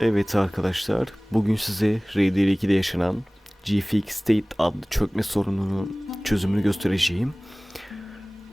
Evet arkadaşlar, bugün size Raider 2'de yaşanan GFX State adlı çökme sorununun çözümünü göstereceğim.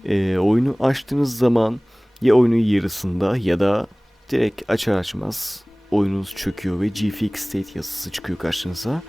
Ee, oyunu açtığınız zaman ya oyunun yarısında ya da direkt açar açmaz oyununuz çöküyor ve GFX State yazısı çıkıyor karşınıza.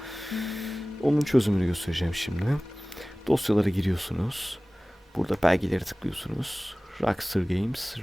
Onun çözümünü göstereceğim şimdi. Dosyalara giriyorsunuz. Burada belgeleri tıklıyorsunuz. Rockstar Games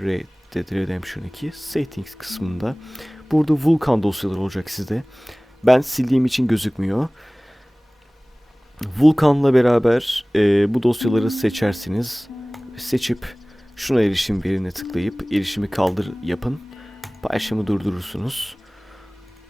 Red Dead Redemption 2 Settings kısmında Burada Vulkan dosyaları olacak sizde. Ben sildiğim için gözükmüyor. Vulkan'la beraber e, bu dosyaları seçersiniz. Seçip şuna erişim verine tıklayıp erişimi kaldır yapın. Paylaşımı durdurursunuz.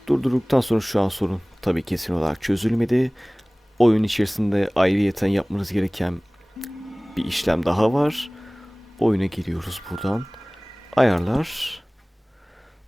Durdurduktan sonra şu an sorun tabii kesin olarak çözülmedi. Oyun içerisinde ayrıyeten yapmanız gereken bir işlem daha var. Oyuna giriyoruz buradan. Ayarlar.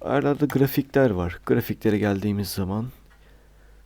Ayarlarda grafikler var. Grafiklere geldiğimiz zaman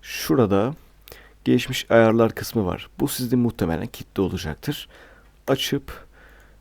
şurada gelişmiş ayarlar kısmı var. Bu sizde muhtemelen kilitli olacaktır. Açıp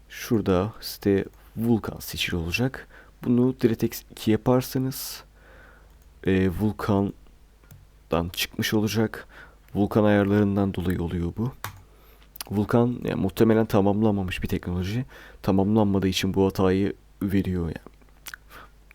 şurada site Vulkan seçili olacak. Bunu DirectX 2 yaparsanız e, Vulkan'dan çıkmış olacak. Vulkan ayarlarından dolayı oluyor bu. Vulkan yani muhtemelen tamamlanmamış bir teknoloji. Tamamlanmadığı için bu hatayı veriyor yani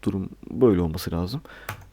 durum böyle olması lazım.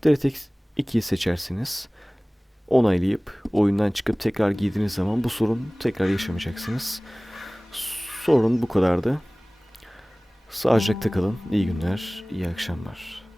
DirectX 2'yi seçersiniz. Onaylayıp oyundan çıkıp tekrar girdiğiniz zaman bu sorun tekrar yaşamayacaksınız. Sorun bu kadardı. Sağlıcakla kalın. İyi günler, iyi akşamlar.